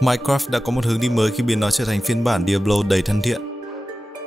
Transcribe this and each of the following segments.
Minecraft đã có một hướng đi mới khi biến nó trở thành phiên bản Diablo đầy thân thiện.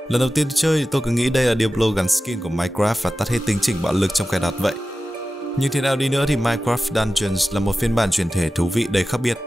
Lần đầu tiên chơi, tôi cứ nghĩ đây là Diablo gắn skin của Minecraft và tắt hết tính chỉnh bạo lực trong cài đặt vậy. Nhưng thế nào đi nữa thì Minecraft Dungeons là một phiên bản chuyển thể thú vị đầy khác biệt.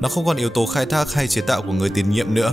Nó không còn yếu tố khai thác hay chế tạo của người tiền nhiệm nữa.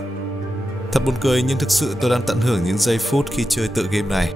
Thật buồn cười nhưng thực sự tôi đang tận hưởng những giây phút khi chơi tựa game này.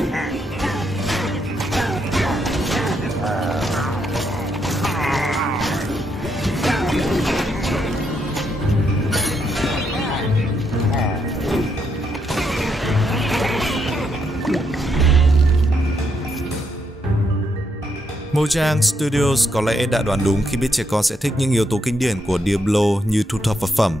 Mojang Studios có lẽ đã đoán đúng khi biết trẻ con sẽ thích những yếu tố kinh điển của Diablo như thu thập vật phẩm,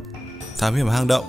thám hiểm hang động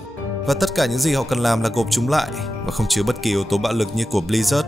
và tất cả những gì họ cần làm là gộp chúng lại và không chứa bất kỳ yếu tố bạo lực như của Blizzard.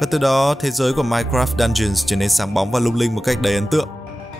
Và từ đó, thế giới của Minecraft Dungeons trở nên sáng bóng và lung linh một cách đầy ấn tượng.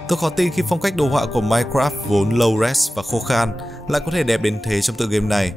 Tôi khó tin khi phong cách đồ họa của Minecraft vốn low res và khô khan lại có thể đẹp đến thế trong tựa game này.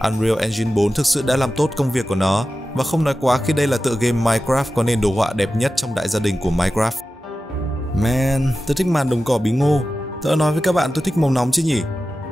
Unreal Engine 4 thực sự đã làm tốt công việc của nó và không nói quá khi đây là tựa game Minecraft có nền đồ họa đẹp nhất trong đại gia đình của Minecraft. Man, tôi thích màn đồng cỏ bí ngô. Tôi nói với các bạn tôi thích màu nóng chứ nhỉ?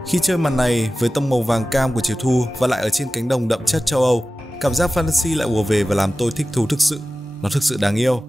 Khi chơi màn này với tông màu vàng cam của chiều thu và lại ở trên cánh đồng đậm chất châu Âu, cảm giác fantasy lại ùa về và làm tôi thích thú thực sự. Nó thực sự đáng yêu.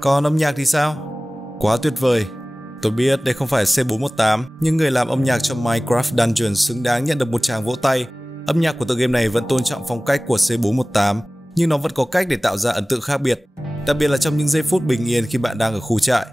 Còn âm nhạc thì sao? Quá tuyệt vời. Tôi biết đây không phải C418, nhưng người làm âm nhạc cho Minecraft Dungeons xứng đáng nhận được một tràng vỗ tay. Âm nhạc của tựa game này vẫn tôn trọng phong cách của C418, nhưng nó vẫn có cách để tạo ra ấn tượng khác biệt, đặc biệt là trong những giây phút bình yên khi bạn đang ở khu trại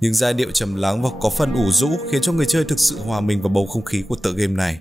nhưng giai điệu trầm lắng và có phần ủ rũ khiến cho người chơi thực sự hòa mình vào bầu không khí của tựa game này.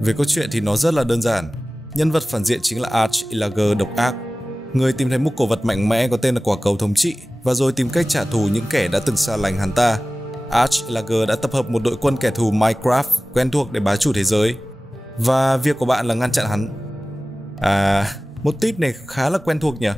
Về câu chuyện thì nó rất là đơn giản. Nhân vật phản diện chính là Arch Ilager độc ác. Người tìm thấy một cổ vật mạnh mẽ có tên là quả cầu thống trị và rồi tìm cách trả thù những kẻ đã từng xa lánh hắn ta. Arch Ilager đã tập hợp một đội quân kẻ thù Minecraft quen thuộc để bá chủ thế giới. Và việc của bạn là ngăn chặn hắn. À, một tip này khá là quen thuộc nhỉ?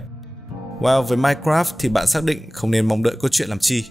Well, với Minecraft thì bạn xác định không nên mong đợi câu chuyện làm chi.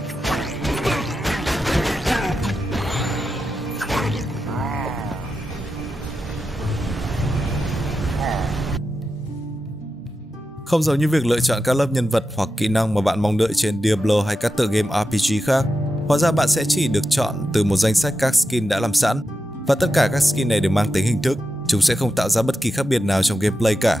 Không giống như việc lựa chọn các lớp nhân vật hoặc kỹ năng mà bạn mong đợi trên Diablo hay các tựa game RPG khác, hóa ra bạn sẽ chỉ được chọn từ một danh sách các skin đã làm sẵn và tất cả các skin này đều mang tính hình thức, chúng sẽ không tạo ra bất kỳ khác biệt nào trong gameplay cả.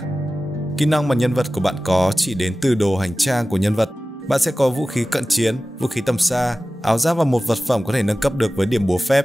Kỹ năng mà nhân vật của bạn có chỉ đến từ đồ hành trang của nhân vật. Bạn sẽ có vũ khí cận chiến, vũ khí tầm xa, áo giáp và một vật phẩm có thể nâng cấp được với điểm búa phép.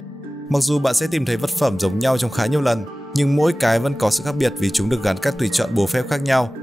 Mặc dù bạn sẽ tìm thấy vật phẩm giống nhau trong khá nhiều lần, nhưng mỗi cái vẫn có sự khác biệt vì chúng được gắn các tùy chọn búa phép khác nhau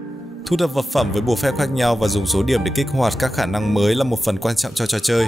Thu thập vật phẩm với bùa phép khác nhau và dùng số điểm để kích hoạt các khả năng mới là một phần quan trọng cho trò chơi.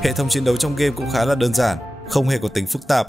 Hệ thống chiến đấu trong game cũng khá là đơn giản, không hề có tính phức tạp.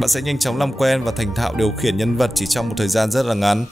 Bạn sẽ nhanh chóng làm quen và thành thạo điều khiển nhân vật chỉ trong một thời gian rất là ngắn.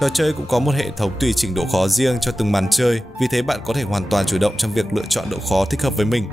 Trò chơi cũng có một hệ thống tùy chỉnh độ khó riêng cho từng màn chơi, vì thế bạn có thể hoàn toàn chủ động trong việc lựa chọn độ khó thích hợp với mình.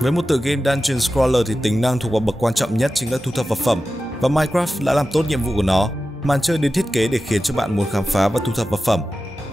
Với một tựa game Dungeon Scroller thì tính năng thuộc vào bậc quan trọng nhất chính là thu thập vật phẩm và Minecraft đã làm tốt nhiệm vụ của nó. Màn chơi được thiết kế để khiến cho bạn muốn khám phá và thu thập vật phẩm.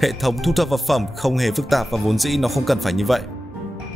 Hệ thống thu thập vật phẩm không hề phức tạp và vốn dĩ nó không cần phải như vậy.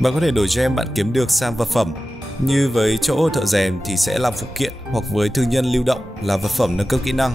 Bạn có thể đổi gem bạn kiếm được sang vật phẩm. Như với chỗ thợ rèn thì sẽ làm phụ kiện hoặc với thương nhân lưu động là vật phẩm nâng cấp kỹ năng.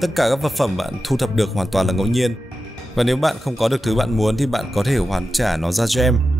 Tất cả các vật phẩm bạn thu thập được hoàn toàn là ngẫu nhiên. Và nếu bạn không có được thứ bạn muốn thì bạn có thể hoàn trả nó ra gem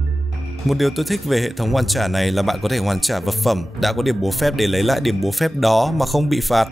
một điều tôi thích về hệ thống hoàn trả này là bạn có thể hoàn trả vật phẩm đã có điểm búa phép để lấy lại điểm búa phép đó mà không bị phạt.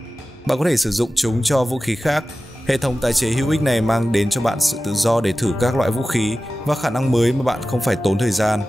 Bạn có thể sử dụng chúng cho vũ khí khác. Hệ thống tái chế hữu ích này mang đến cho bạn sự tự do để thử các loại vũ khí và khả năng mới mà bạn không phải tốn thời gian.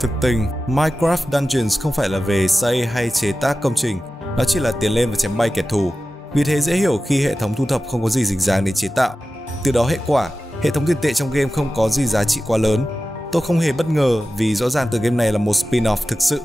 Thực tình, Minecraft Dungeons không phải là về xây hay chế tác công trình, nó chỉ là tiến lên và chém bay kẻ thù. Vì thế dễ hiểu khi hệ thống thu thập không có gì dính dáng để chế tạo. Từ đó hệ quả, hệ thống tiền tệ trong game không có gì giá trị quá lớn Tôi không hề bất ngờ vì rõ ràng từ game này là một spin-off thực sự.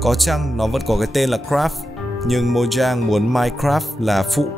Có chăng nó vẫn có cái tên là Craft, nhưng Mojang muốn Minecraft là phụ,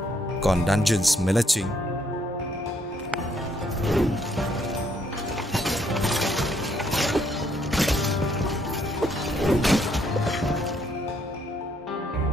còn Dungeons mới là chính.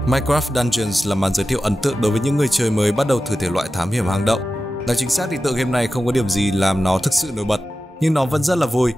Minecraft Dungeons là màn giới thiệu ấn tượng đối với những người chơi mới bắt đầu thử thể loại thám hiểm hang động. Nói chính xác thì tựa game này không có điểm gì làm nó thực sự nổi bật, nhưng nó vẫn rất là vui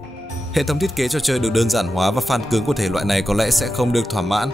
Hệ thống thiết kế trò chơi được đơn giản hóa và fan cứng của thể loại này có lẽ sẽ không được thỏa mãn.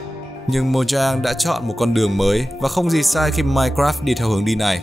Nhưng Mojang đã chọn một con đường mới và không gì sai khi Minecraft đi theo hướng đi này.